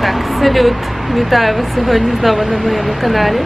Так, салют! Вітаю вас сьогодні знову на моєму каналі.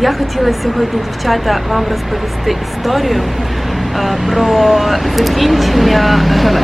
Я хотіла сьогодні, дівчата, вам розповісти історію е, про закінчення ГВ.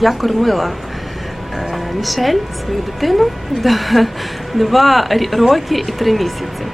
Я кормила е, Мішель, свою дитину, два роки і три місяці.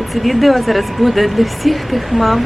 І це відео зараз буде для всіх тих мам,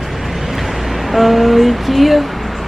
е, які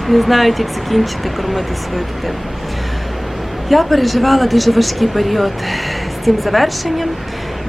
не знають, як закінчити кормити свою дитину. Я переживала дуже важкий період з цим завершенням,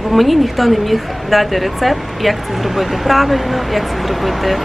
бо мені ніхто не міг дати рецепт, як це зробити правильно, як це зробити,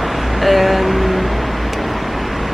ем,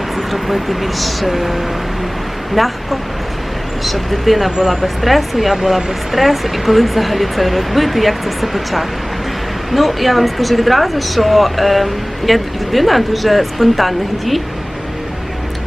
як це зробити більш е, м'яко, щоб дитина була без стресу, я була без стресу, і коли взагалі це робити, як це все почати. Ну, я вам скажу відразу, що ем, я людина дуже спонтанних дій.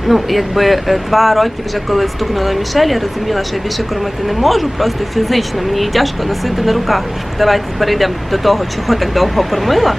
Ну, якби е, два роки вже коли стукнула Мішель, я розуміла, що я більше кормити не можу, просто фізично мені її тяжко носити на руках. Давайте перейдемо до того, чого так довго кормила.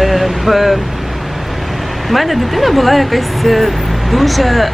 Е, В мене дитина була якась е, дуже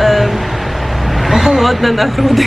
голодна на груди.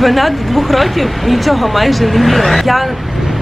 Вона до двох років нічого майже не їла. Я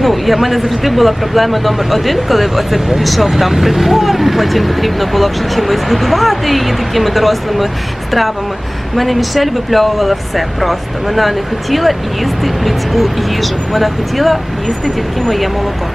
ну я в мене завжди була проблема номер один, коли оце пішов там прикорм, потім потрібно було вже чимось годувати її такими дорослими стравами. В мене Мішель випльовувала все просто. Вона не хотіла їсти людську їжу. Вона хотіла їсти тільки моє молоко.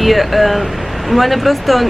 І е, у мене просто,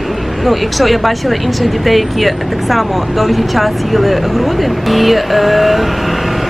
ну, якщо я бачила інших дітей, які так само довгий час їли груди, і е,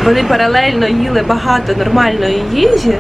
вони паралельно їли багато нормальної їжі,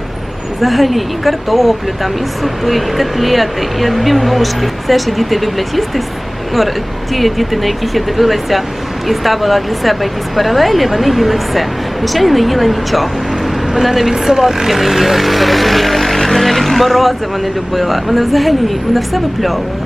взагалі і картоплю, там, і супи, і котлети, і відбівнушки. Все, що діти люблять їсти, ну, ті діти, на яких я дивилася і ставила для себе якісь паралелі, вони їли все. Мішель не їла нічого. Вона навіть солодке не їла, щоб ви розуміли. Вона навіть морозиво не любила. Вона взагалі вона все випльовувала.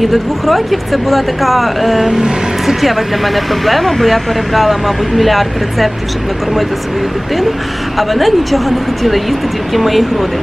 І до двох років це була така ем, суттєва для мене проблема, бо я перебрала, мабуть, мільярд рецептів, щоб накормити свою дитину, а вона нічого не хотіла їсти, тільки мої груди.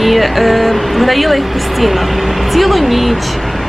І е, вона їла їх постійно, цілу ніч.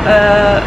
Е,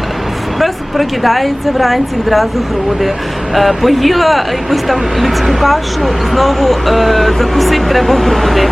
Просто прокидається вранці відразу груди, е, поїла якусь там людську кашу, знову е, закусить треба груди.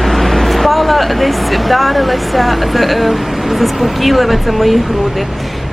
Впала десь, вдарилася, е, заспокійливе це мої груди.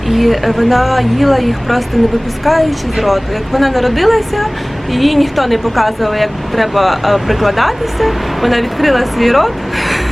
І вона їла їх просто не випускаючи з роту. Як вона народилася, їй ніхто не показував, як треба е, прикладатися. Вона відкрила свій рот,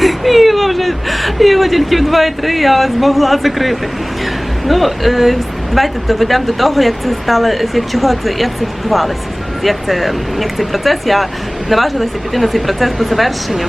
і його вже його тільки в 2-3 я змогла закрити. Ну, е, давайте доведемо до того, як це стало, як чого це, як це відбувалося, як це, як цей процес. Я наважилася піти на цей процес по завершенню.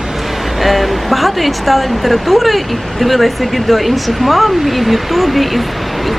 Е, багато я читала літератури і дивилася відео інших мам і в Ютубі, і,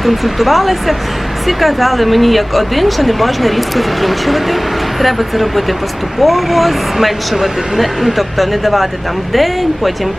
консультувалася. Всі казали мені як один, що не можна різко закінчувати. Треба це робити поступово, зменшувати, ну тобто не давати там в день, потім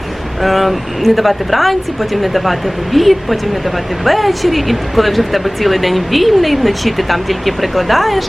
е, не давати вранці, потім не давати в обід, потім не давати ввечері. І коли вже в тебе цілий день вільний, вночі ти там тільки прикладаєш.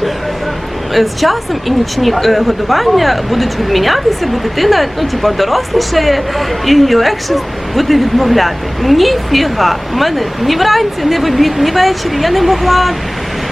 Е, З часом і нічні е, годування будуть відмінятися, бо дитина ну, типу, дорослішає і легше буде відмовляти. Ніфіга. в мене ні вранці, ні в обід, ні ввечері я не могла.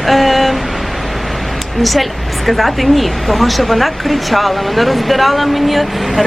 Е, Мішель сказати ні, того що вона кричала, вона роздирала мені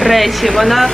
речі, вона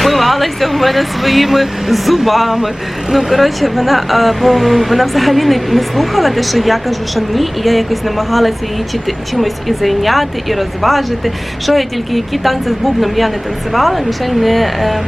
впивалася в мене своїми зубами. Ну коротше, вона бо вона взагалі не, не слухала те, що я кажу, що ні, і я якось намагалася її чимось і зайняти, і розважити. Що я тільки які танці з бубном я не танцювала, Мішель не. Е,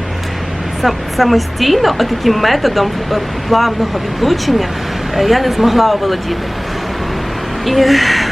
сам- самостійно, отаким методом е, плавного відлучення е, я не змогла оволодіти. І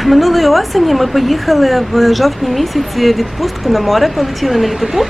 минулої осені ми поїхали в жовтні місяці відпустку на море, полетіли на літаку.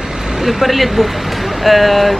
Переліт був. е,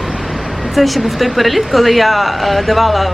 Це ще був той переліт, коли я е, давала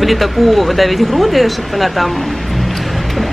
в літаку 9 груди, щоб вона там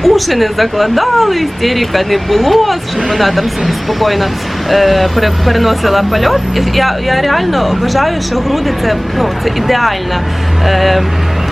уші не закладали, істерика не було, щоб вона там собі спокійно е, переносила польот. Я, я реально вважаю, що груди це, ну, це ідеальна.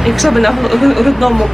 Е, Якщо ви на грудному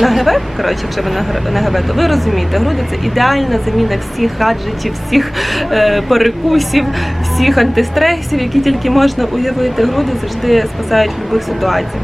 на ГВ, коротше, якщо ви на ГВ, то ви розумієте, груди це ідеальна заміна всіх гаджетів, всіх е, перекусів, всіх антистресів, які тільки можна уявити. Груди завжди спасають в будь-яких ситуаціях.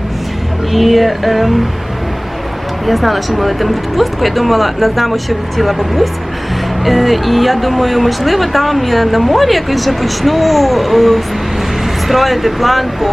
І ем, я знала, що ми летимо відпустку. Я думала, на нами ще влетіла бабуся. Е, І я думаю, можливо, там я на морі якось вже почну е, строїти план по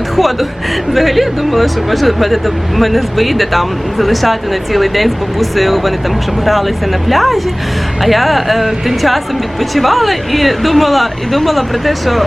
відходу. Взагалі я думала, що може мене мене вийде там залишати на цілий день з бабусею. Вони там щоб гралися на пляжі. А я е, тим часом відпочивала і думала, і думала про те, що е,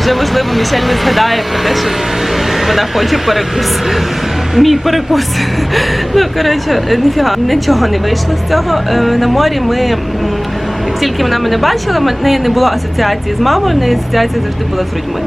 вже можливо Мішель не згадає про те, що вона хоче перекус. Мій перекус. Ну коротше, ніфіга нічого не вийшло з цього. Е, На морі ми. тільки вона мене бачила, в неї не було асоціації з мамою, в неї асоціація завжди була з грудьми.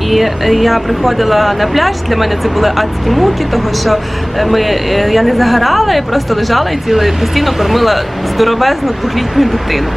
І е, я приходила на пляж. Для мене це були адські муки, того що е, ми е, я не загорала, я просто лежала і ціле постійно кормила здоровезну двохлітню дитину.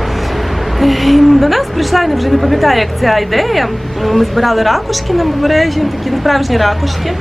І До нас прийшла, я вже не пам'ятаю, як ця ідея. Ми збирали ракушки на побережжі, такі справжні ракушки.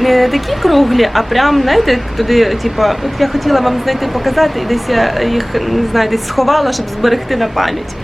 Не такі круглі, а прям, знаєте, туди, типу, от я хотіла вам знайти показати, і десь я їх не знаю, десь сховала, щоб зберегти на пам'ять.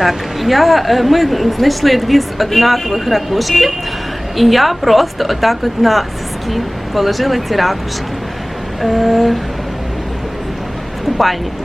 Так, я, е, ми знайшли дві з однакових ракушки, і я просто отак от на соски положила ці ракушки е, в купальнику.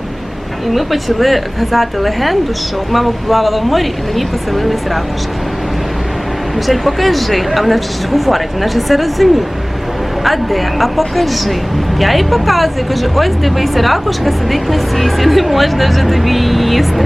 І ми почали казати легенду, що мама плавала в морі і на ній поселились ракушки. Мішель, покажи, а вона ж говорить, вона вже все розуміє. А де? А покажи. Я їй показую, кажу, ось дивися, ракушка сидить на сісі, не можна вже тобі її їсти.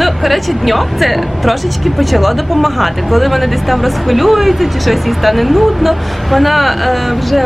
Ну, коротше, днем це трошечки почало допомагати. Коли вона десь там розхвилюється чи щось їй стане нудно, вона е, вже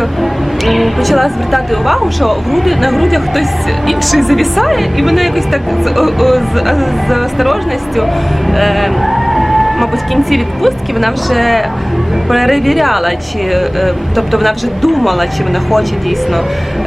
почала звертати увагу, що в груди, на грудях хтось інший завісає, і вона якось так з, з, з осторожністю. Е, мабуть, в кінці відпустки вона вже перевіряла, чи е, тобто вона вже думала, чи вона хоче дійсно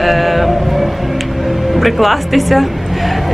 е, прикластися,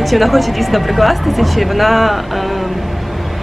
чи вона хоче дійсно прикластися, чи вона е,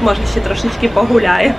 може ще трошечки погуляє.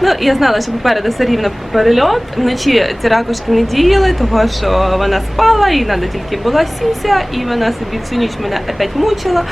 Ну, я знала, що попереду все рівно перельот. Вночі ці ракушки не діяли, тому що вона спала, їй треба тільки була сіся, і вона собі всю ніч мене опять мучила.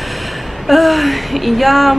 Е, і я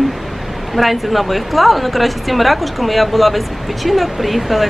Вранці знову їх клала. Ну коротше, з цими ракушками я була весь відпочинок. Приїхали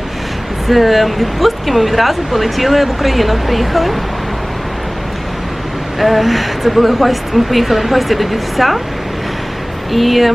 з відпустки. Ми відразу полетіли в Україну. Приїхали. Е, Це були гості. Ми поїхали в гості до дідуся. І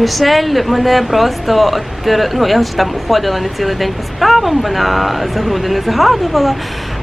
Мішель мене просто от, ну я вже там уходила на цілий день по справам, вона за груди не згадувала,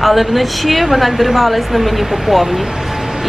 але вночі вона дервалась на мені по повній.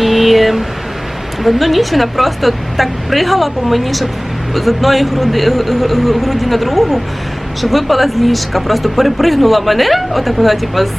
І в одну ніч вона просто так пригала по мені, щоб з одної груди, груді на другу, щоб випала з ліжка, просто перепригнула мене, отак вона, типа, з...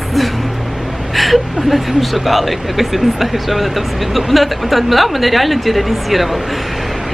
вона там шукала якось, я не знаю, що вона там собі ду- Вона, вона, мене реально тероризувала.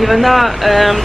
І вона ем,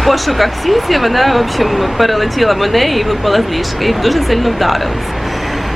в пошуках сісі, вона, в общем, перелетіла мене і випала з ліжка. Їх дуже сильно вдарились.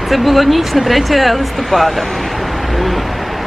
Це було ніч на 3 листопада.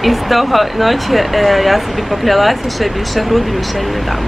І з того ночі е, я собі поклялася, що більше груди Мішель не дам.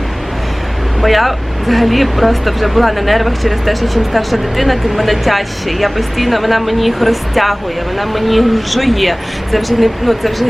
Бо я взагалі просто вже була на нервах через те, що чим старша дитина, тим вона тяжче. Я постійно, вона мені їх розтягує, вона мені їх жує. Це вже не ну це вже.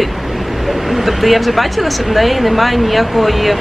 Ну, тобто я вже бачила, що в неї немає ніякої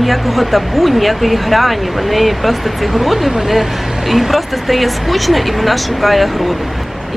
ніякого табу, ніякої грані. Вони просто ці груди, вони їй просто стає скучно і вона шукає груди.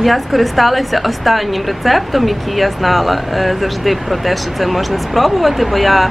Я скористалася останнім рецептом, який я знала е, завжди про те, що це можна спробувати, бо я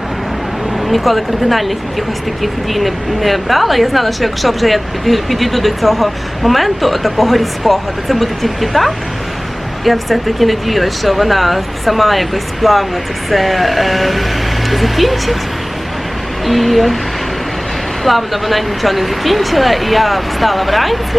ніколи кардинальних якихось таких дій не, не брала. Я знала, що якщо вже я підійду до цього моменту, такого різкого, то це буде тільки так. Я все-таки надіялася, що вона сама якось плавно це все е, закінчить. І плавно вона нічого не закінчила, і я встала вранці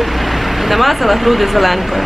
і намазала груди зеленкою.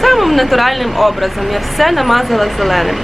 Самим натуральним образом я все намазала зеленим.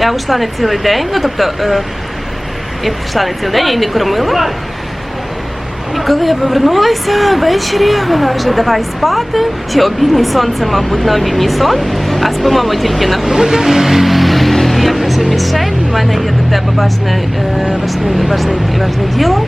Я йшла на цілий день, ну тобто е, я пішла на цілий день, її не кормила. І коли я повернулася ввечері, вона вже давай спати. Чи обідній сон, мабуть, на обідній сон, а спимо ми тільки на грудях. Я кажу, Мішель, в мене є до тебе важне, е, важне, важне, важне діло.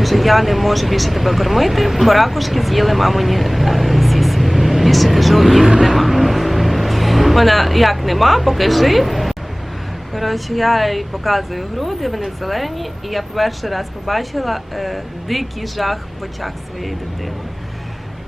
Кажу, я не можу більше тебе кормити, бо ракушки з'їли мамині е, сісі. Більше кажу, їх нема. Вона як нема, покажи. Коротше, я їй показую груди, вони зелені, і я перший раз побачила е, дикий жах в очах своєї дитини.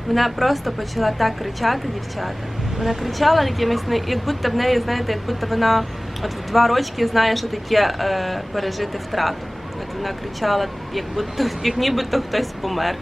Вона просто почала так кричати, дівчата. Вона кричала якимось, як будто в неї, знаєте, як будто вона от в два рочки знає, що таке е, пережити втрату. От вона кричала, як будто як нібито хтось помер.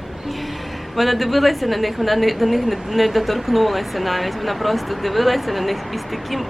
Вона дивилася на них, вона не, до них не, не доторкнулася навіть. Вона просто дивилася на них із таким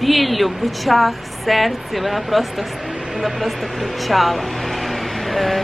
біллю в очах, в серці. Вона просто, вона просто кричала. Е,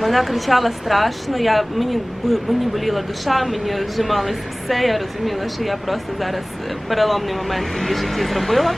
вона кричала страшно, я, мені, мені боліла душа, мені зжималось все. Я розуміла, що я просто зараз е, переломний момент в її житті зробила,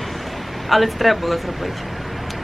але це треба було зробити.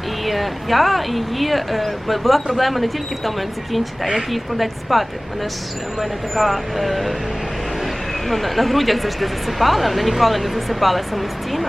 І е, я її е, була проблема не тільки в тому, як закінчити, а як її вкладати спати. Вона ж е, в мене така е, ну, на, грудях завжди засипала, вона ніколи не засипала самостійно.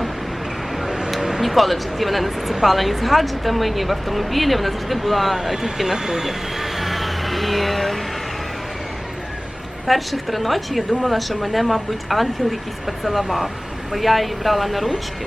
Ніколи в житті вона не засипала ні з гаджетами, ні в автомобілі, вона завжди була тільки на грудях. І перших три ночі я думала, що мене, мабуть, ангел якийсь поцілував, бо я її брала на ручки,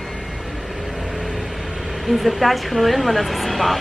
і за 5 хвилин вона засипала.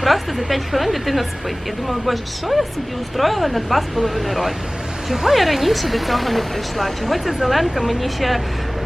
Просто за 5 хвилин дитина спить. Я думала, боже, що я собі устроїла на 2,5 роки? Чого я раніше до цього не прийшла? Чого ця зеленка мені ще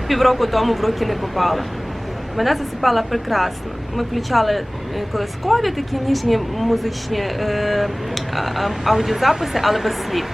півроку тому в руки не попала? Вона засипала прекрасно. Ми включали е, колискові такі ніжні музичні е, аудіозаписи, але без слів.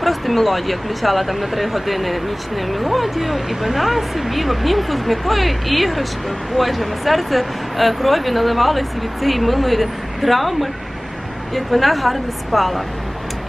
Просто мелодія включала там на три години нічну мелодію, і вона собі в обнімку з м'якою іграшкою. Боже, моє серце е, крові наливалося від цієї милої драми, як вона гарно спала.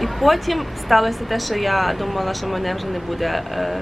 І потім сталося те, що я думала, що мене вже не буде, е,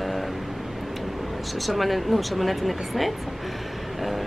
що, мене, ну, що мене це не коснеться. Е,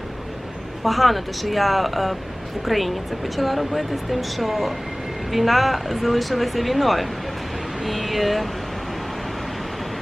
Погано, те, що я е, в Україні це почала робити з тим, що війна залишилася війною. І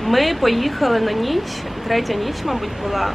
ми поїхали на ніч, третя ніч, мабуть, була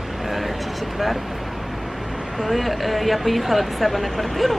чи четверта, коли я поїхала до себе на квартиру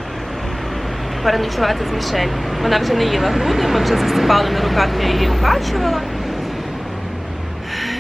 переночувати з Мішель. Вона вже не їла груди, ми вже засипали на руках, я її укачувала.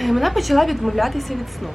І вона почала відмовлятися від сну.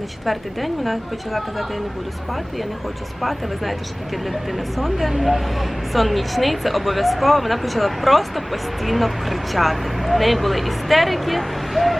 На четвертий день вона почала казати, я не буду спати, я не хочу спати. Ви знаєте, що таке для дитини сон денний, сон нічний, це обов'язково. Вона почала просто постійно кричати. В неї були істерики.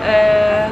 Е-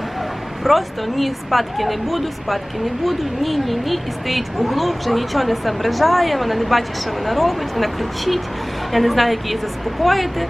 просто ні, спадки не буду, спадки не буду, ні, ні, ні. І стоїть в углу, вже нічого не соображає, вона не бачить, що вона робить, вона кричить. Я не знаю, як її заспокоїти.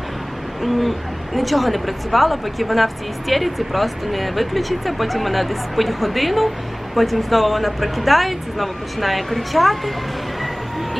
Нічого не працювало, поки вона в цій істериці просто не виключиться. Потім вона десь спить годину, потім знову вона прокидається, знову починає кричати.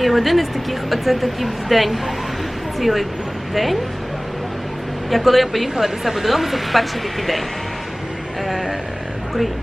І один із таких, оце такий день, цілий день. Я коли я поїхала до себе додому, це був перший такий день е, Україні.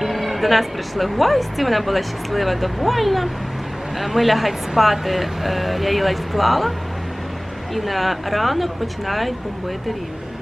І до нас прийшли гості, вона була щаслива, довольна. Е, Ми лягать спати, е, я її ледь вклала, і на ранок починають бомбити рівень.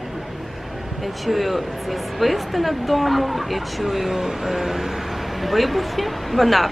Я чую ці свисти над домом, я чую е, вибухи. Вона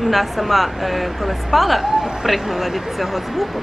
вона сама, е, коли спала, пригнула від цього звуку.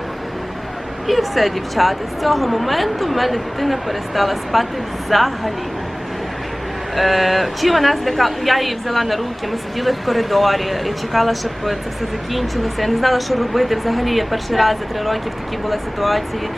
І все, дівчата. З цього моменту в мене дитина перестала спати взагалі. Е, чи вона злякала, я її взяла на руки, ми сиділи в коридорі, я чекала, щоб це все закінчилося. Я не знала, що робити. Взагалі я перший раз за три роки в такій була ситуації.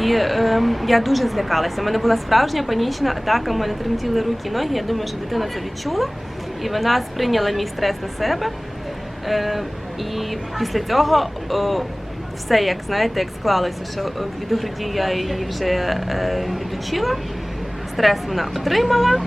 І е, я дуже злякалася. У мене була справжня панічна атака, у мене тремтіли руки і ноги. Я думаю, що дитина це відчула, і вона сприйняла мій стрес на себе. Е, і після цього о, все, як знаєте, як склалося, що е, від груді я її вже е, відучила. Стрес вона отримала.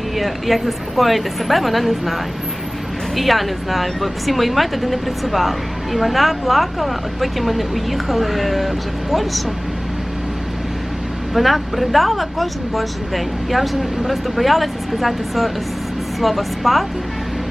І як заспокоїти себе, вона не знає. І я не знаю, бо всі мої методи не працювали. І вона плакала, от поки ми не уїхали вже в Польщу, вона ридала кожен божий день. Я вже просто боялася сказати слово спати,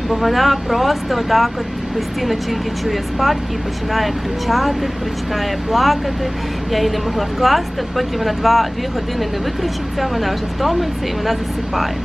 бо вона просто отак от постійно тільки чує спадки і починає кричати, починає плакати. Я її не могла вкласти, поки вона два-дві години не викричиться, вона вже втомиться і вона засипає.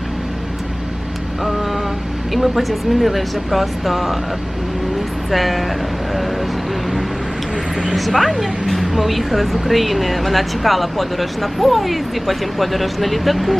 Е, І ми потім змінили вже просто е, місце, е, місце проживання. Ми уїхали з України, вона чекала подорож на поїзді, потім подорож на літаку.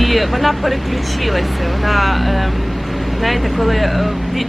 І вона переключилася. Вона, ем, знаєте, коли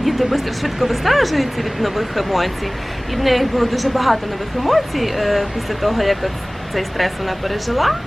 діти швидко виснажуються від нових емоцій, і в неї було дуже багато нових емоцій після того, як цей стрес вона пережила.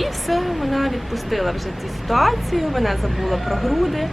І все, вона відпустила вже цю ситуацію, вона забула про груди.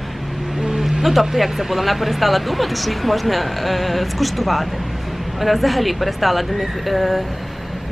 ну тобто, як це було, вона перестала думати, що їх можна е, скуштувати. Вона взагалі перестала до них е,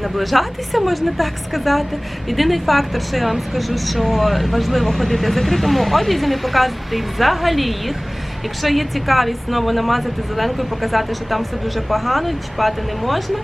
наближатися, можна так сказати. Єдиний фактор, що я вам скажу, що важливо ходити в закритому одязі і показувати взагалі їх. Якщо є цікавість знову намазати зеленкою, показати, що там все дуже погано, чіпати не можна.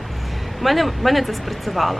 В мене, в мене це спрацювало.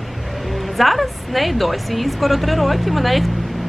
Зараз в неї досі, їй скоро три роки, вона їх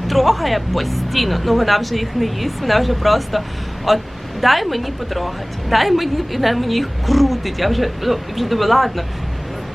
трогає постійно. Ну вона вже їх не їсть, вона вже просто от дай мені потрогати, дай мені і вона мені їх крутить. Я вже ну, вже думаю, ладно.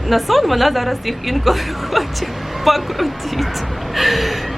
На сон вона зараз їх інколи хоче покрутити.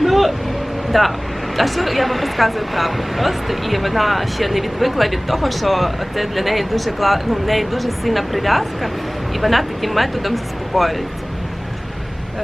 Ну, да. А що я вам розказую правду просто, і вона ще не відвикла від того, що це для неї дуже кла... ну, в неї дуже сильна прив'язка, і вона таким методом заспокоюється. Е,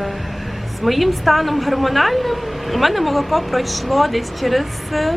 З моїм станом гормональним у мене молоко пройшло десь через. е,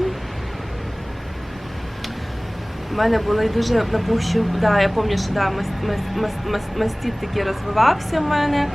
У мене були дуже напущу, да, я пам'ятаю, що да, мас- мас- мас- мас- мастит такий розвивався в мене,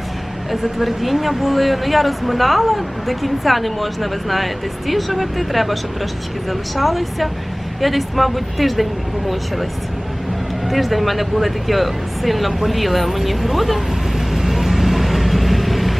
затвердіння були. Ну я розминала, до кінця не можна, ви знаєте, стіжувати, треба, щоб трошечки залишалося. Я десь, мабуть, тиждень вимучилась. Тиждень в мене були такі сильно боліли мені груди.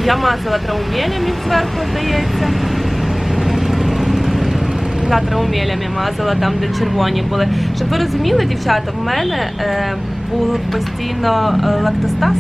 Я мазала траумелями зверху, здається. Да, траумелями мазала там, де червоні були. Щоб ви розуміли, дівчата, в мене е, був постійно е, лактостаз.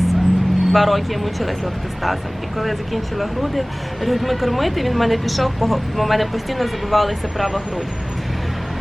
Два роки я мучилась лактостазом. І коли я закінчила груди грудьми кормити, він в мене пішов, бо в мене постійно забивалася права грудь.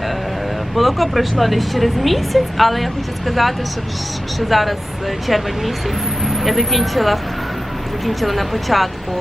Е, Молоко пройшло десь через місяць, але я хочу сказати, що, що зараз е, червень місяць я закінчила, закінчила на початку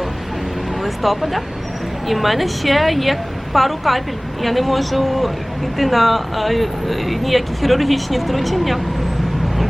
листопада, і в мене ще є пару капель. Я не можу йти на е, ніякі хірургічні втручення,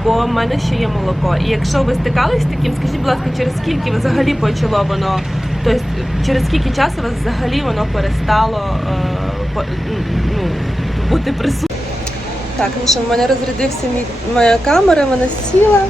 бо в мене ще є молоко. І якщо ви стикались з таким, скажіть, будь ласка, через скільки взагалі почало воно? Тобто через скільки часу у вас взагалі воно перестало е, ну, бути присутнім? Так, ну що, в мене розрядився мій, моя камера, вона сіла.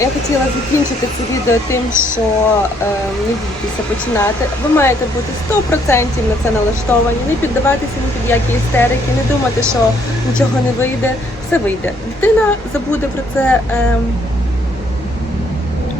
Я хотіла закінчити це відео тим, що е, не бійтеся починати. Ви маєте бути 100% на це налаштовані, не піддаватися ні під які істерики, не думати, що нічого не вийде. Все вийде. Дитина забуде про це е,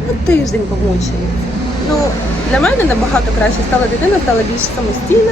ну, тиждень помучається. Ну, для мене набагато краще стала дитина, стала більш самостійна.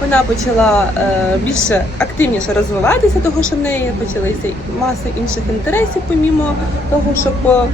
Вона почала е, більше активніше розвиватися, того що в неї почалися маса інших інтересів, помімо того, щоб е,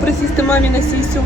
присісти мамі на сісю.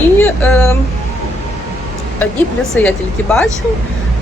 І е, одні плюси я тільки бачу.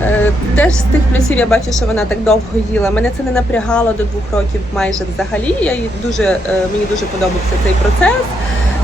Е, Теж з тих плюсів я бачу, що вона так довго їла. Мене це не напрягало до двох років майже взагалі. Я дуже е, мені дуже подобався цей процес.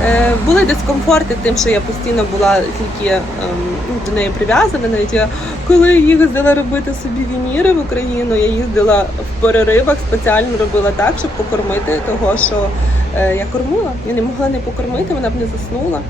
Е, Були дискомфорти тим, що я постійно була тільки ем, ну, до неї прив'язана. Навіть я коли їздила робити собі вініри в Україну, я їздила в переривах, спеціально робила так, щоб покормити того, що я кормила. Я не могла не покормити, вона б не заснула.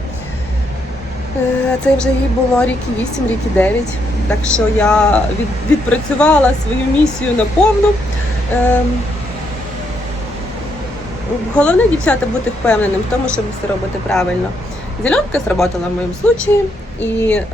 Е, Це вже їй було рік і 8, рік і 9. Так що я відпрацювала свою місію наповну. Ем, Головне, дівчата, бути впевненим в тому, що ви все робите правильно. Зеленка сработала в моєму случаї, і е,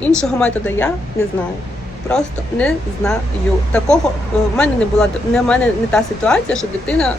іншого методу я не знаю. Просто не знаю. Такого е, в мене не була не в мене не та ситуація, що дитина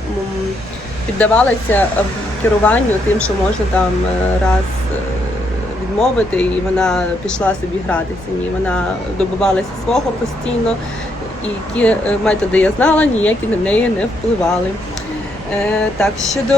піддавалася е, керуванню тим, що можна там раз відмовити, і вона пішла собі гратися. Ні, вона добивалася свого постійно, і які е, методи я знала, ніякі на неї не впливали. Е, так, щодо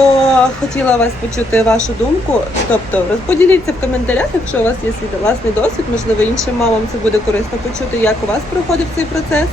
хотіла вас почути вашу думку. Тобто розподіліться в коментарях, якщо у вас є свій власний досвід, можливо, іншим мамам це буде корисно почути, як у вас проходив цей процес.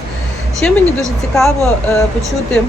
Ще мені дуже цікаво е, почути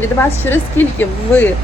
від вас, через скільки ви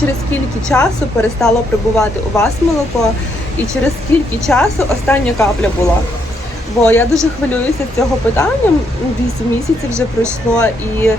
через скільки часу перестало прибувати у вас молоко, і через скільки часу остання капля була. Бо я дуже хвилююся з цього питання. 8 місяців вже пройшло, і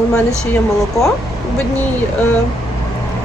у мене ще є молоко в одній е,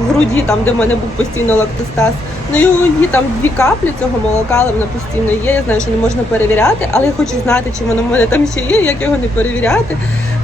груді, там де в мене був постійно лактостаз. Ну і у її там дві каплі цього молока, але воно постійно є. Я знаю, що не можна перевіряти, але я хочу знати, чи воно в мене там ще є, як його не перевіряти.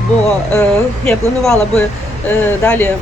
Бо е, я планувала би е, далі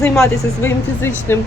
займатися своїм фізичним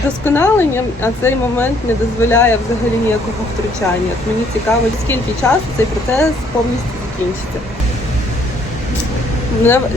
вдосконалення, а цей момент не дозволяє взагалі ніякого втручання. От мені цікаво, скільки часу цей процес повністю закінчиться.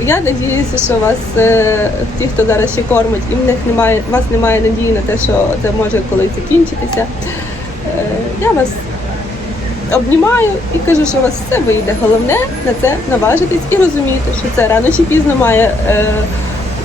Я надіюся, що вас е, ті, хто зараз ще кормить, і в них немає, вас немає надії на те, що це може колись закінчитися. Я вас обнімаю і кажу, що у вас все вийде. Головне на це наважитись і розуміти, що це рано чи пізно має е,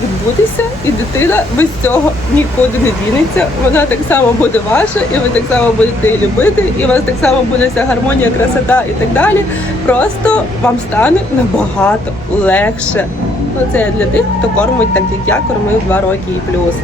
відбутися, і дитина без цього нікуди не дінеться. Вона так само буде ваша, і ви так само будете її любити, і у вас так само буде вся гармонія, красота і так далі. Просто вам стане набагато легше. Ну, це для тих, хто кормить так, як я кормив два роки і плюс.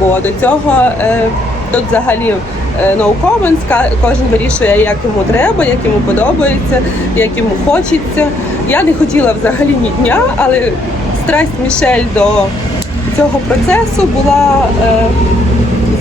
Бо до цього е, тут взагалі е, no comments, кожен вирішує, як йому треба, як йому подобається, як йому хочеться. Я не хотіла взагалі ні дня, але страсть Мішель до цього процесу була е,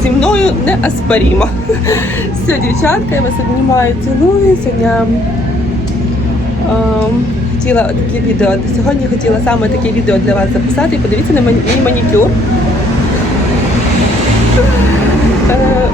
зі мною неаспаріма. Все, дівчатка, я вас обнімаю, цілую. Сьогодні ем, хотіла таке відео. Сьогодні хотіла саме таке відео для вас записати. Подивіться на мій манікюр. Е,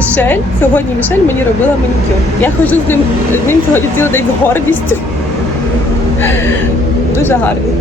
Мішель, сьогодні Мішель мені робила манікюр. Я ходжу з ним, з ним сьогодні цілий день з гордістю. Дуже гарний.